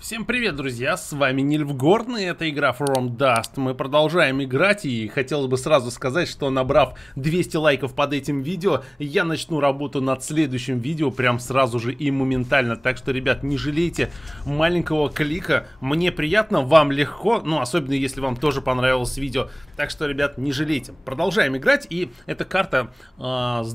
Всем привет, друзья, с вами Нильфгорн, и это игра From Dust. Мы продолжаем играть, и хотелось бы сразу сказать, что набрав 200 лайков под этим видео, я начну работу над следующим видео прям сразу же и моментально. Так что, ребят, не жалейте маленького клика, мне приятно, вам легко, ну, особенно если вам тоже понравилось видео. Так что, ребят, не жалейте. Продолжаем играть, и эта карта э, с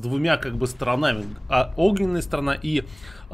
двумя, как бы, сторонами. А, огненная сторона и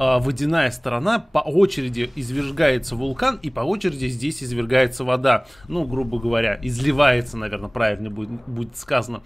водяная сторона по очереди извергается вулкан и по очереди здесь извергается вода. Ну, грубо говоря, изливается, наверное, правильно будет, будет сказано.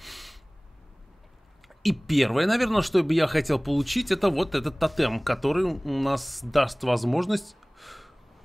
И первое, наверное, что бы я хотел получить, это вот этот тотем, который у нас даст возможность...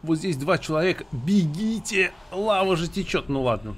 Вот здесь два человека. Бегите! Лава же течет. Ну ладно.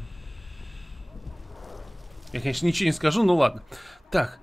Я, конечно, ничего не скажу, ну ладно. Так.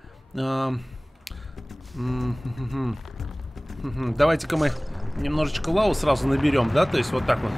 Давайте-ка мы немножечко лаву сразу наберем, да? То есть вот так вот.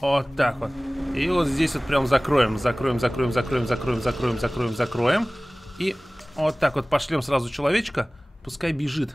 Вот так вот. И вот здесь вот прям закроем, закроем, закроем, закроем, закроем, закроем, закроем, закроем. И вот так вот пошлем сразу человечка. Пускай бежит.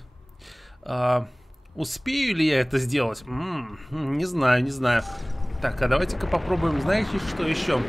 А, успею ли я это сделать? М -м, не знаю, не знаю. Так, а давайте-ка попробуем, знаете, что еще?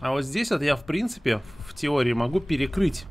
А вот здесь вот я, в принципе, в теории могу перекрыть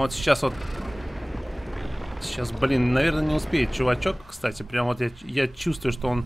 вот сейчас вот... Сейчас, блин, наверное, не успеет чувачок, кстати. Прям вот я, я чувствую, что он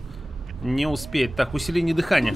не успеет. Так, усиление дыхания.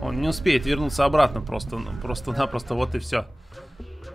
Он не успеет вернуться обратно просто. Ну, Просто-напросто, вот и все.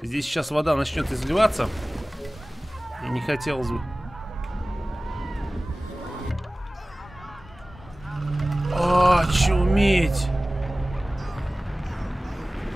Здесь сейчас вода начнет изливаться. И не хотелось бы... О, чуметь!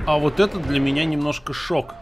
А вот это для меня немножко шок.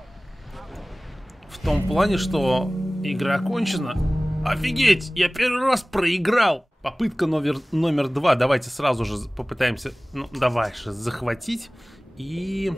В том плане, что игра окончена. Офигеть, я первый раз проиграл. Попытка номер, номер два. Давайте сразу же попытаемся, ну давай же, захватить. И,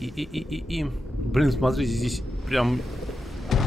и, и, и, и, и. Блин, смотрите, здесь прям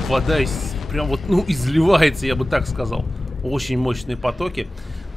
вода из, прям вот, ну, изливается, я бы так сказал. Очень мощные потоки.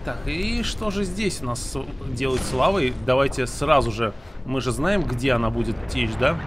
Так, и что же здесь у нас делать с лавой? Давайте сразу же мы же знаем, где она будет течь, да?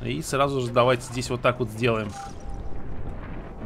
И сразу же давайте здесь вот так вот сделаем.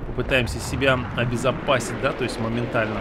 Попытаемся себя обезопасить, да, то есть моментально.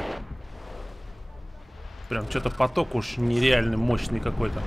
Прям что-то поток уж нереально мощный какой-то.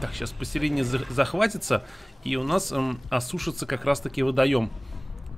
Так, сейчас поселение захватится, и у нас эм, осушится как раз-таки водоем.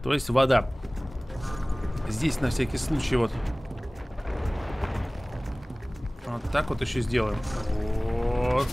То есть вода. Здесь на всякий случай вот так вот еще сделаем. Вот.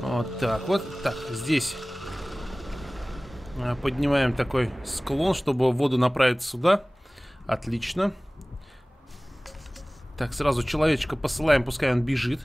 Вот так вот. Так, здесь а, поднимаем такой склон, чтобы воду направить сюда. Отлично. Так, сразу человечка посылаем, пускай он бежит.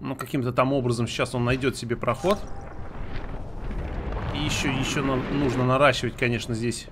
Ну, каким-то там образом сейчас он найдет себе проход. И еще, еще нужно наращивать, конечно, здесь.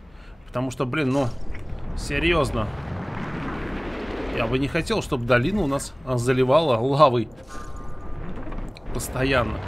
Потому что, блин, ну, серьезно. Я бы не хотел, чтобы долина у нас а, заливала лавой. Постоянно.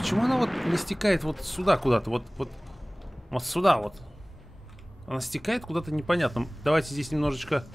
Почему она вот не стекает вот сюда куда-то? Вот, вот, вот сюда вот. Она стекает куда-то непонятно. Давайте здесь немножечко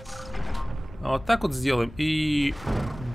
вот так вот сделаем. И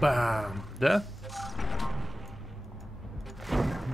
бам, да?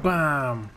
Бам.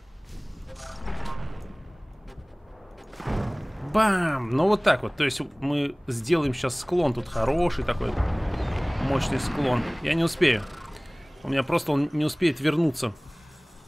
Бам! Ну вот так вот. То есть мы сделаем сейчас склон тут хороший такой. Мощный склон. Я не успею. У меня просто он не успеет вернуться.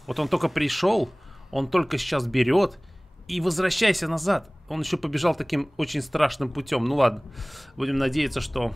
Вот он только пришел, он только сейчас берет. И возвращайся назад. Он еще побежал таким очень страшным путем. Ну ладно. Будем надеяться, что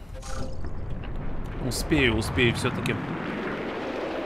успею, успею все-таки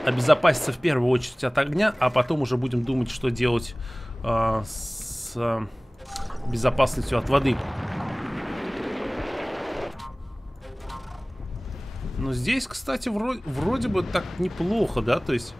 обезопаситься в первую очередь от огня, а потом уже будем думать, что делать э, с... Э, безопасностью от воды. Но здесь, кстати, вроде, вроде бы так неплохо, да, то есть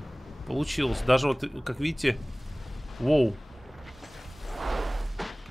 получилось. Даже вот, как видите, воу.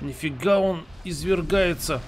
Нифига он извергается.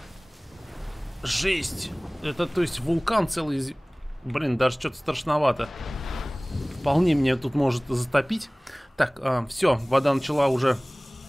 Жесть. Это, то есть, вулкан целый. Из... Блин, даже что-то страшновато. Вполне меня тут может затопить. Так, а, все, вода начала уже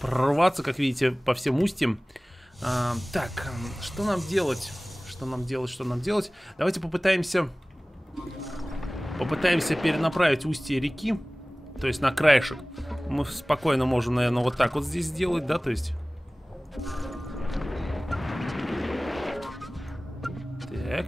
прорваться, как видите, по всем устьям. А, так, что нам делать? Что нам делать, что нам делать? Давайте попытаемся... Попытаемся перенаправить устье реки. То есть на краешек. Мы спокойно можем, наверное, вот так вот здесь сделать, да, то есть... Так.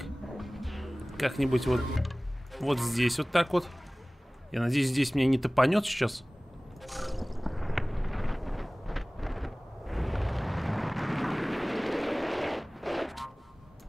Как-нибудь вот... Вот здесь вот так вот. Я надеюсь, здесь меня не топанет сейчас.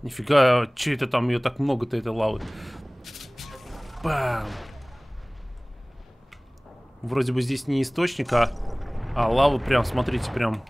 Нифига, что это там, ее так много-то, этой лавы. Бам. Вроде бы здесь не источник, а, а лавы прям, смотрите, прям...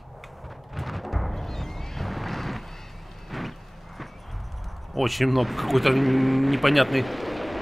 Очень много. Какой-то непонятный...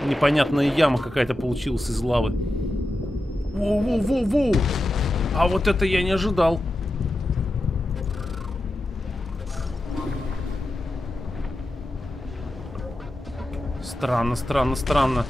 Непонятная яма какая-то получилась из лавы. Воу-воу-воу-воу! А вот это я не ожидал. Странно, странно, странно.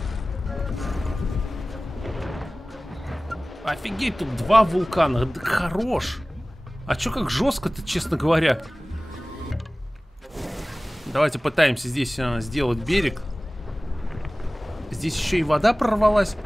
Офигеть, тут два вулкана. Да хорош. А чё как жестко-то, честно говоря? Давайте пытаемся здесь а, сделать берег. Здесь еще и вода прорвалась.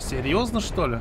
Серьезно, что ли?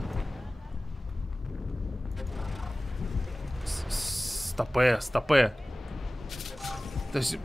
Стопе, стопе. То есть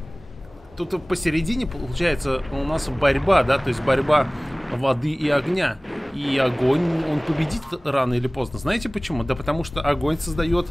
тут посередине получается у нас борьба, да, то есть борьба воды и огня. И огонь, он победит рано или поздно. Знаете почему? Да потому что огонь создает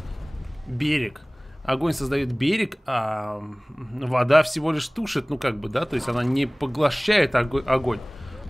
берег. Огонь создает берег, а вода всего лишь тушит, ну как бы, да, то есть она не поглощает огонь.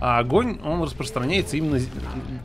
А огонь, он распространяется именно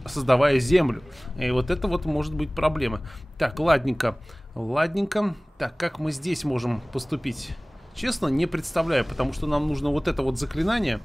создавая землю. И вот это вот может быть проблема. Так, ладненько, ладненько. Так, как мы здесь можем поступить? Честно, не представляю, потому что нам нужно вот это вот заклинание.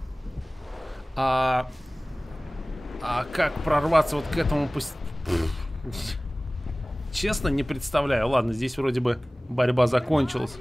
А, а как прорваться вот к этому... Честно, не представляю. Ладно, здесь вроде бы борьба закончилась.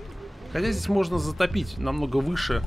Хотя здесь можно затопить намного выше.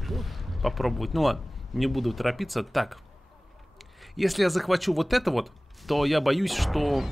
Попробовать. Ну ладно, не буду торопиться. Так. Если я захвачу вот это вот, то я боюсь, что...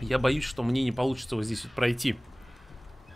Я боюсь, что мне не получится вот здесь вот пройти.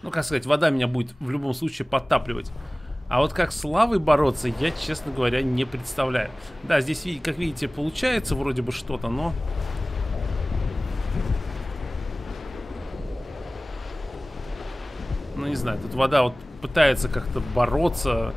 Ну, как сказать, вода меня будет в любом случае подтапливать. А вот как с лавой бороться, я, честно говоря, не представляю. Да, здесь, как видите, получается вроде бы что-то, но... Ну, не знаю, тут вода вот пытается как-то бороться.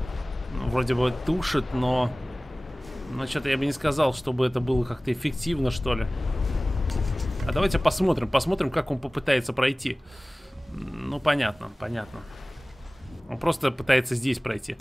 Вроде бы тушит, но... Но что-то я бы не сказал, чтобы это было как-то эффективно, что ли. А давайте посмотрим, посмотрим, как он попытается пройти. Ну, понятно, понятно. Он просто пытается здесь пройти.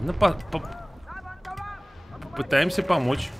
Ну, по по Пытаемся помочь.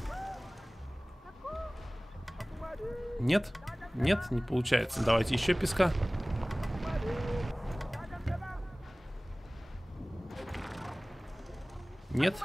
Нет? Нет, не получается. Давайте еще песка. Нет?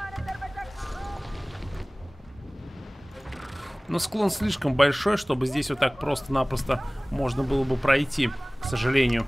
Но склон слишком большой, чтобы здесь вот так просто-напросто можно было бы пройти, к сожалению.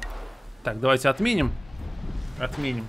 Так, давайте отменим. Отменим.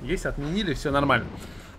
Есть, отменили, все нормально.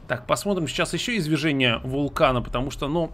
Так, посмотрим сейчас еще извержение вулкана, потому что, ну,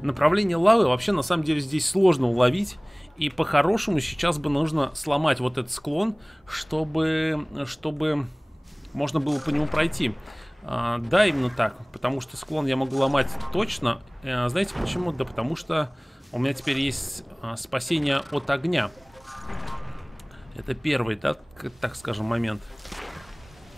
направление лавы вообще на самом деле здесь сложно уловить. И по-хорошему сейчас бы нужно сломать вот этот склон, чтобы, чтобы можно было по нему пройти. А, да, именно так. Потому что склон я могу ломать точно. А, знаете почему? Да потому что у меня теперь есть а, спасение от огня. Это первый, да, так скажем, момент.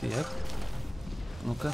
Так. Ну-ка.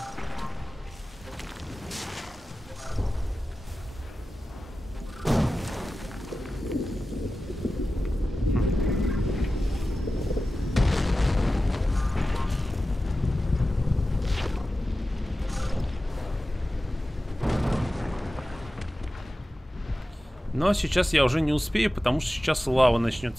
Но сейчас я уже не успею, потому что сейчас лава начнет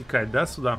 стекать, да, сюда.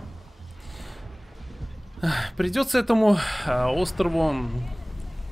Придется этому э, острову,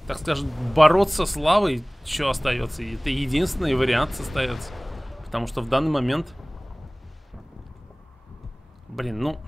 так скажем, бороться с лавой. Что остается? И это единственный вариант остается. Потому что в данный момент... Блин, ну...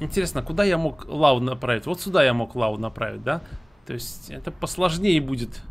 Интересно, куда я мог лаву направить? Вот сюда я мог лаву направить, да? То есть это посложнее будет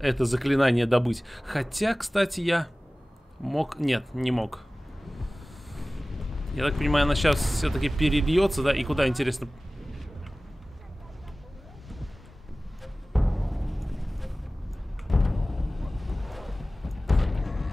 это заклинание добыть. Хотя, кстати, я мог... Нет, не мог. Я так понимаю, она сейчас все-таки перельется, да? И куда, интересно?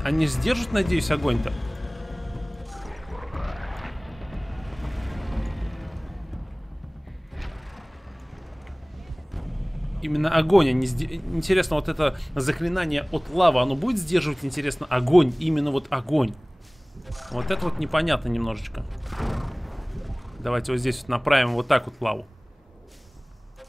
Они сдержат, надеюсь, огонь-то? Именно огонь, а не сде... Интересно, вот это заклинание от лавы, оно будет сдерживать, интересно, огонь? Именно вот огонь. Вот это вот непонятно немножечко. Давайте вот здесь вот направим вот так вот лаву.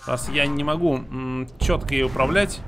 Раз я не могу четко ее управлять,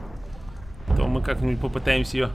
то мы как-нибудь попытаемся ее...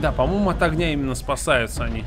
Да, по-моему, от огня именно спасаются они.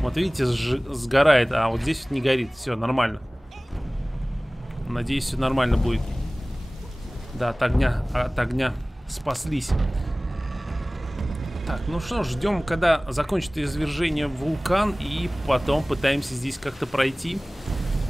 Вот видите, сгорает, а вот здесь не горит. Все, нормально. Надеюсь, все нормально будет. Да, от огня, от огня спаслись. Так, ну что, ждем, когда закончится извержение вулкан, и потом пытаемся здесь как-то пройти.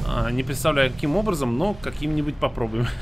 А, не представляю, каким образом, но каким-нибудь попробуем.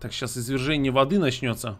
Так, сейчас извержение воды начнется.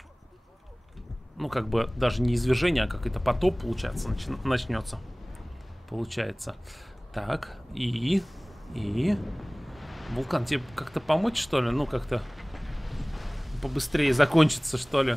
Ну, как бы, даже не извержение, а как это потоп, получается, нач начнется. Получается. Так, и... И... Вулкан, тебе как-то помочь, что ли? Ну, как-то побыстрее закончится, что ли?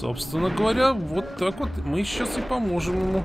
Собственно говоря, вот так вот мы сейчас и поможем ему.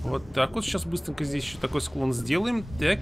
Вот так вот. Сейчас быстренько здесь еще такой склон сделаем. Так.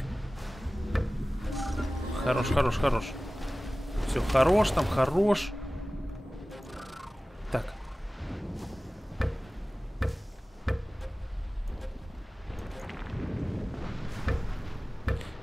Хорош, хорош, хорош. Все, хорош, там хорош. Так.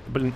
Блин.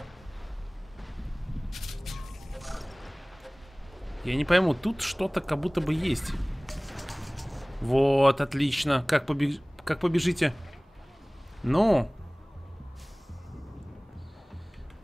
Я не пойму, тут что-то как будто бы есть. Вот, отлично. Как, побег... как побежите? Ну.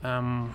Эм...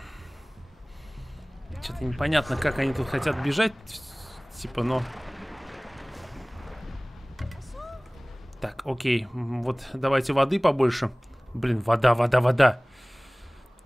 Что-то непонятно, как они тут хотят бежать. Типа, но... Так, окей. Вот, давайте воды побольше. Блин, вода, вода, вода.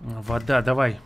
Вода, давай.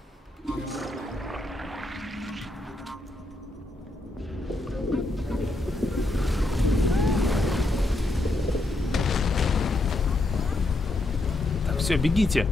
Все, бегите.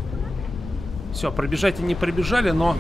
Все, пробежать и не пробежали, но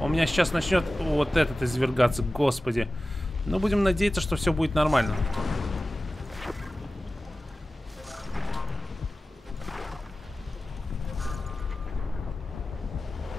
у меня сейчас начнет вот этот извергаться, господи. Но будем надеяться, что все будет нормально.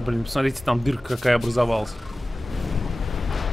Блин, посмотрите, там дырка какая образовалась.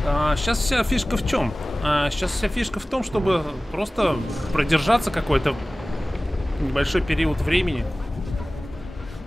А, сейчас вся фишка в чем? А, сейчас вся фишка в том, чтобы просто продержаться какой-то небольшой период времени.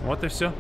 Вот и все.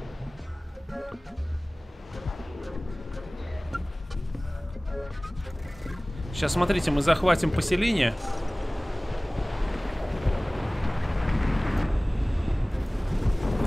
Сейчас, смотрите, мы захватим поселение.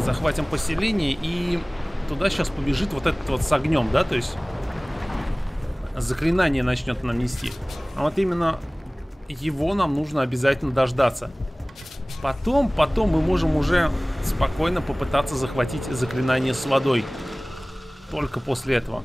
Захватим поселение и туда сейчас побежит вот этот вот с огнем, да, то есть заклинание начнет нам нести. А вот именно его нам нужно обязательно дождаться. Потом, потом мы можем уже спокойно попытаться захватить заклинание с водой. Только после этого.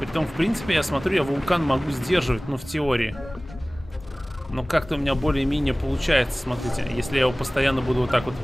Притом, в принципе, я смотрю, я вулкан могу сдерживать, ну, в теории. Но как-то у меня более-менее получается, смотрите. Если я его постоянно буду вот так вот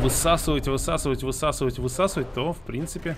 высасывать, высасывать, высасывать, высасывать, то, в принципе...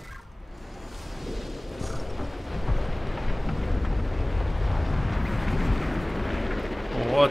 Вот.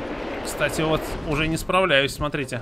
Кстати, вот уже не справляюсь, смотрите.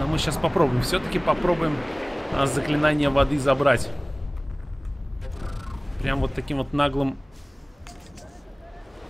Но мы сейчас попробуем. Все-таки попробуем а, заклинание воды забрать. Прям вот таким вот наглым...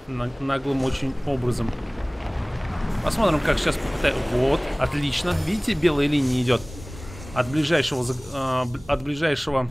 Наглым очень образом. Посмотрим, как сейчас попытаю. Вот, отлично. Видите, белая линия идет. От ближайшего... Э, от ближайшего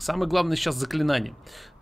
Самое главное сейчас заклинание.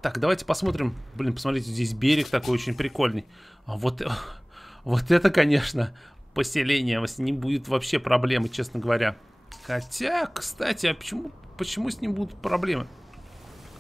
Так, давайте посмотрим. Блин, посмотрите, здесь берег такой очень прикольный. А вот, вот это, конечно, поселение. С ним будет вообще проблемы, честно говоря. Хотя, кстати, а почему, почему с ним будут проблемы?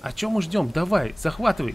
А чем мы ждем? Давай, захватывай.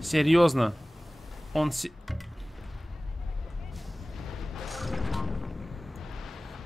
Серьезно. Он... Се...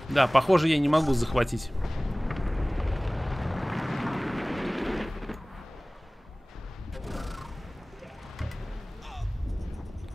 Да, похоже, я не могу захватить.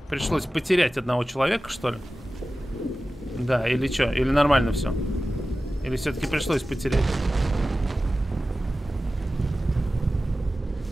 Пришлось потерять одного человека, что ли? Да, или что? Или нормально все? Или все-таки пришлось потерять?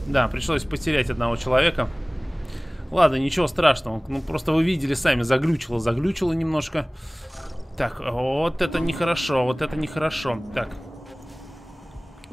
Да, пришлось потерять одного человека. Ладно, ничего страшного. Ну, просто вы видели сами, заглючило, заглючило немножко. Так, вот это нехорошо, вот это нехорошо. Так.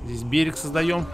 Здесь берег создаем.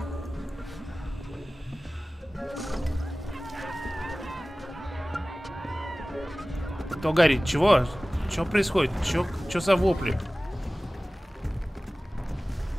Кто горит? Чего? Что происходит? Что, за вопли?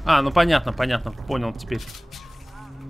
А, ну понятно, понятно. Понял теперь.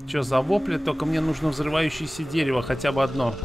Что за вопли? Только мне нужно взрывающееся дерево, хотя бы одно.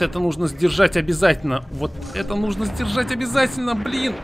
Это нужно сдержать обязательно. Вот это нужно сдержать обязательно, блин.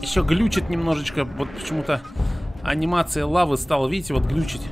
Еще глючит немножечко. Вот почему-то анимация лавы стала, видите, вот глючить.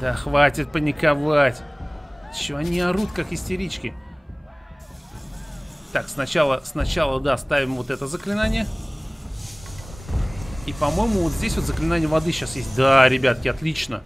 Да хватит паниковать. Че они орут, как истерички? Так, сначала, сначала, да, ставим вот это заклинание. И, по-моему, вот здесь вот заклинание воды сейчас есть. Да, ребятки, отлично.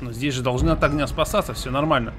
Но здесь же должны от огня спасаться, все нормально.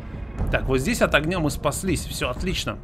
Так, вот здесь от огня мы спаслись, все отлично.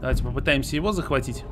Давайте попытаемся его захватить.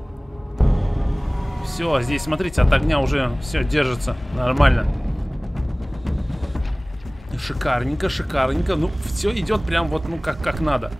Все, здесь, смотрите, от огня уже все держится нормально. Шикарненько, шикарненько. Ну, все идет прям вот, ну, как, как надо.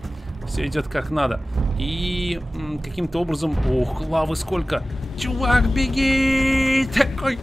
Все идет как надо. И каким-то образом... Ох, лавы сколько! Чувак, беги! Такой...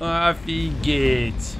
Офигеть!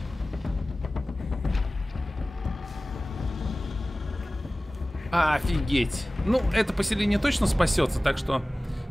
Офигеть! Ну, это поселение точно спасется, так что...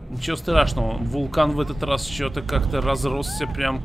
Ничего страшного. Вулкан в этот раз что-то как-то разросся прям...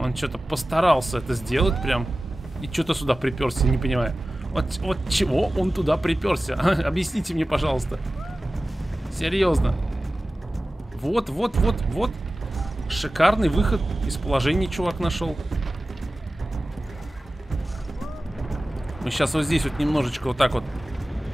Он что-то постарался это сделать прям. И что-то сюда приперся, не понимаю. Вот, вот чего он туда приперся? Объясните мне, пожалуйста. Серьезно. Вот, вот, вот, вот. Шикарный выход из положения чувак нашел. Мы сейчас вот здесь вот немножечко вот так вот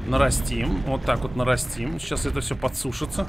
нарастим. Вот так вот нарастим. Сейчас это все подсушится.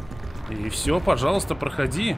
И все, пожалуйста, проходи.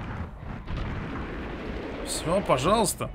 Все, пожалуйста.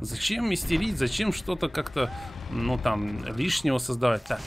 Зачем истерить? Зачем что-то как-то, ну там, лишнего создавать? Так,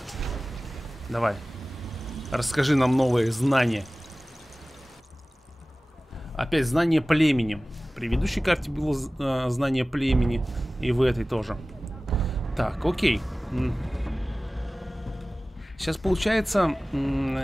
давай. Расскажи нам новые знания. Опять знание племени. В предыдущей карте было э, знание племени. И в этой тоже. Так, окей. Сейчас получается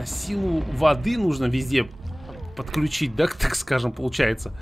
силу воды нужно везде подключить, да, так скажем, получается.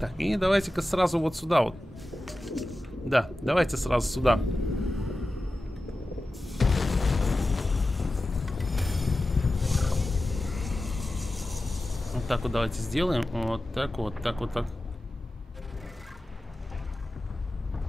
Так, и давайте-ка сразу вот сюда вот. Да, давайте сразу сюда. Вот так вот давайте сделаем. Вот так вот, так вот, так.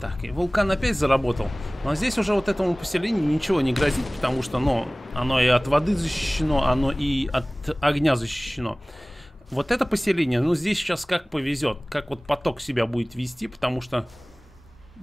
Так, и вулкан опять заработал. Но здесь уже вот этому поселению ничего не грозит, потому что, ну, оно и от воды защищено, оно и от огня защищено. Вот это поселение, ну, здесь сейчас как повезет, как вот поток себя будет вести, потому что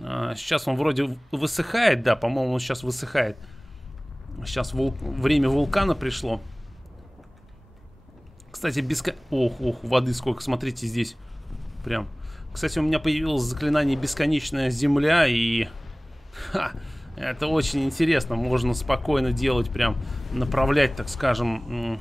а, сейчас он вроде высыхает, да, по-моему, он сейчас высыхает. Сейчас вул... время вулкана пришло. Кстати, беско... Ох, ох, воды сколько, смотрите здесь. Прям. Кстати, у меня появилось заклинание «Бесконечная земля» и... Ха, это очень интересно. Можно спокойно делать, прям направлять, так скажем,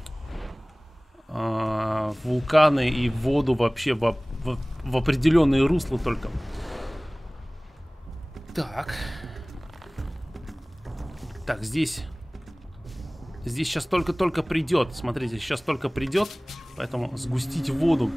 э, вулканы и воду вообще в, в, в определенные русла только. Так. Так, здесь... Здесь сейчас только-только придет. Смотрите, сейчас только придет. Поэтому сгустить воду.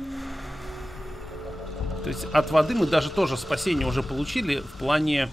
То есть от воды мы даже тоже спасение уже получили в плане...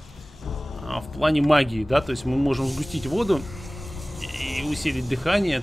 А, в плане магии, да? То есть мы можем сгустить воду и усилить дыхание.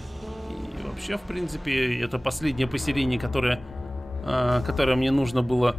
Вообще, в принципе, это последнее поселение, которое, а, которое мне нужно было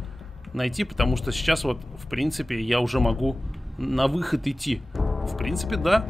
найти. Потому что сейчас вот, в принципе, я уже могу на выход идти. В принципе, да.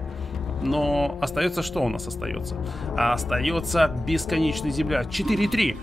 Но остается что у нас остается? Остается бесконечная земля. 4-3.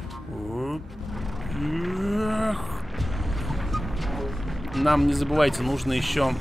Нам, не забывайте, нужно еще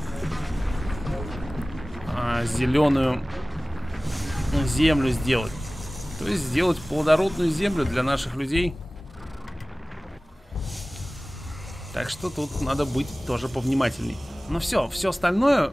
а, зеленую землю сделать. То есть сделать плодородную землю для наших людей. Так что тут надо быть тоже повнимательней. Но все, все остальное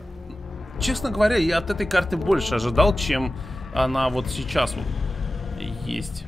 Честно говоря, я от этой карты больше ожидал, чем она вот сейчас вот есть.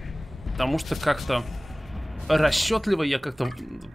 Потому что как-то расчетливо я как-то,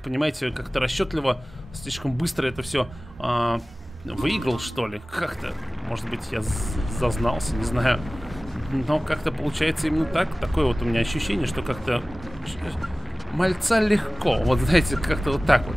понимаете, как-то расчетливо, слишком быстро это все а, выиграл, что ли. Как-то, может быть, я зазнался, не знаю. Но как-то получается именно так. Такое вот у меня ощущение, что как-то мальца легко. Вот знаете, как-то вот так вот.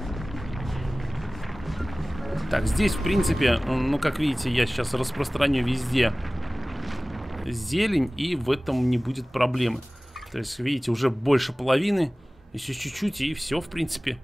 Так, здесь, в принципе, ну, как видите, я сейчас распространю везде зелень, и в этом не будет проблемы. То есть, видите, уже больше половины, еще чуть-чуть, и все, в принципе.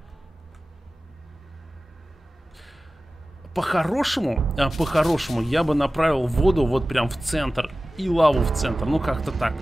По-хорошему, а, по-хорошему, я бы направил воду вот прям в центр и лаву в центр, ну, как-то так.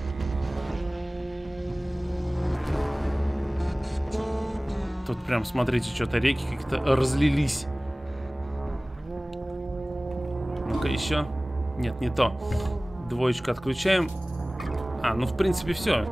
Тут прям, смотрите, что-то реки как-то разлились. Ну-ка, еще. Нет, не то. Двоечку отключаем. А, ну, в принципе, все.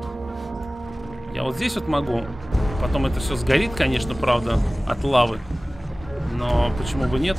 Я вот здесь вот могу. Потом это все сгорит, конечно, правда, от лавы. Но почему бы нет?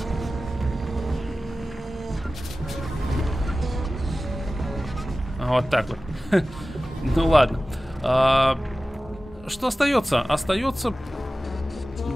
Вот так вот. ну ладно. А, что остается? Остается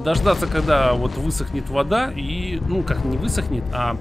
дождаться, когда вот высохнет вода и, ну, как не высохнет, а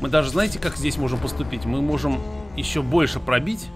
мы даже, знаете, как здесь можем поступить? Мы можем еще больше пробить.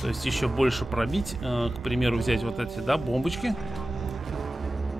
То есть еще больше пробить. Э, к примеру, взять вот эти, да, бомбочки.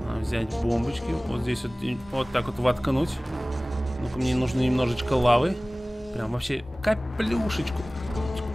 А, взять бомбочки. Вот здесь вот, вот так вот воткнуть. Ну-ка, мне нужно немножечко лавы. Прям вообще каплюшечку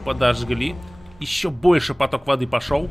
подожгли. Еще больше поток воды пошел.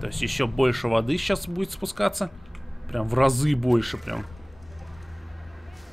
То есть еще больше воды сейчас будет спускаться. Прям в разы больше прям.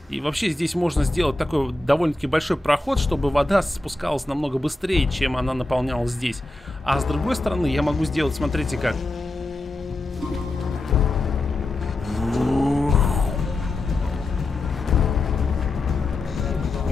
И вообще здесь можно сделать такой довольно-таки большой проход, чтобы вода спускалась намного быстрее, чем она наполнялась здесь. А с другой стороны я могу сделать, смотрите как.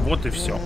Вот и все.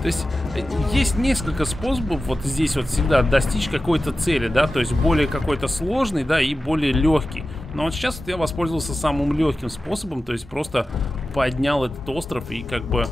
То есть э, есть несколько способов вот здесь вот всегда достичь какой-то цели, да, то есть более какой-то сложный, да, и более легкий. Но вот сейчас я воспользовался самым легким способом, то есть просто поднял этот остров и как бы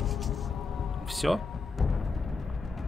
все.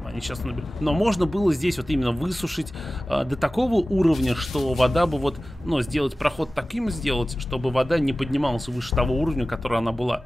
Они сейчас наберут. Но можно было здесь вот именно высушить э, до такого уровня, что вода бы вот, ну, сделать проход таким сделать, чтобы вода не поднималась выше того уровня, который она была.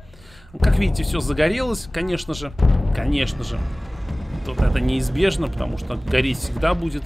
Как видите, все загорелось, конечно же. Конечно же. Тут это неизбежно, потому что гореть всегда будет.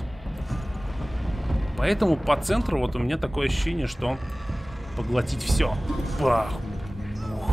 Поэтому по центру вот у меня такое ощущение, что поглотить все. Бах. Ух.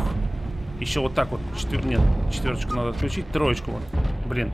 Еще вот так вот. Четвер... Нет, четверочку надо отключить. Троечку вот. Блин.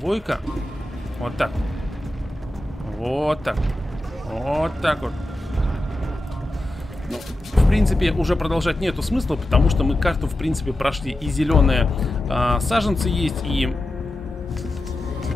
Двойка. Вот так. Вот так. Вот так вот. Ну, в принципе, уже продолжать нету смысла, потому что мы карту, в принципе, прошли. И зеленые а, саженцы есть, и...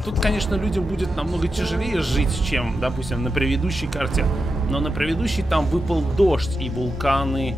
Тут, конечно, людям будет намного тяжелее жить, чем, допустим, на предыдущей карте. Но на предыдущей там выпал дождь, и вулканы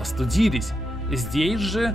остудились. Здесь же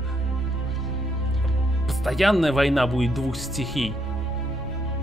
постоянная война будет двух стихий.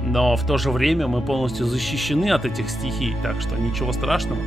Но в то же время мы полностью защищены от этих стихий, так что ничего страшного.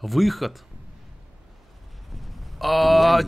Выход. А,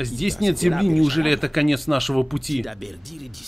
здесь нет земли, неужели это конец нашего пути?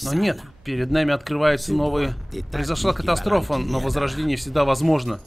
Но нет, перед нами открываются новые... Произошла катастрофа, но возрождение всегда возможно.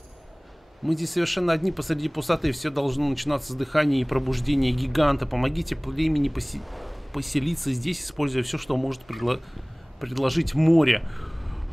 Мы здесь совершенно одни посреди пустоты, все должно начинаться с дыхания и пробуждения гиганта. Помогите племени поси... поселиться здесь, используя все, что может предло... предложить море.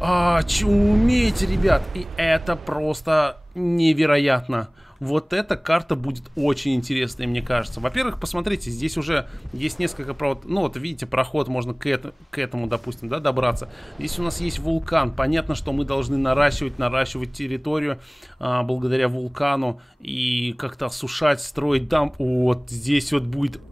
А, че умеете, ребят? И это просто невероятно вот эта карта будет очень интересной, мне кажется. Во-первых, посмотрите, здесь уже есть несколько провод... Ну, вот видите, проход можно к, это... к этому, допустим, да, добраться. Здесь у нас есть вулкан. Понятно, что мы должны наращивать, наращивать территорию а, благодаря вулкану и как-то осушать, строить дамп. Вот здесь вот будет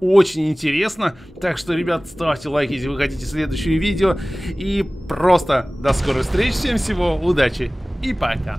очень интересно. Так что, ребят, ставьте лайки, если вы хотите следующее видео. И просто до скорой встречи. Всем всего, удачи и пока.